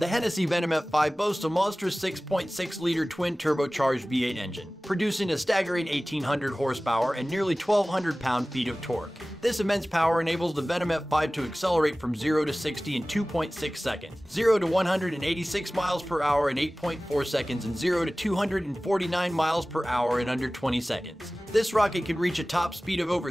The Hennessey Venom F5 boasts a monstrous 6.6-liter twin-turbocharged V8 engine, producing a staggering 1800 horsepower and nearly 1200 pound-feet of torque. This immense power enables the Venom F5 to accelerate from 0 to 60 in 2.6 seconds, 0 to 186 miles per hour in 8.4 seconds, and 0 to 249 miles per hour in under 20 seconds. This rocket can reach a top speed of over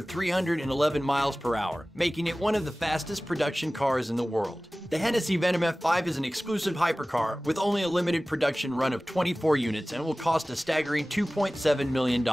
311 miles per hour, making it one of the fastest production cars in the world. The Hennessey Venom F5 is an exclusive hypercar with only a limited production run of 24 units and will cost a staggering $2.7 million.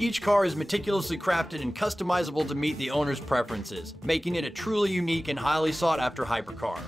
Each car is meticulously crafted and customizable to meet the owner's preferences, making it a truly unique and highly sought after hypercar.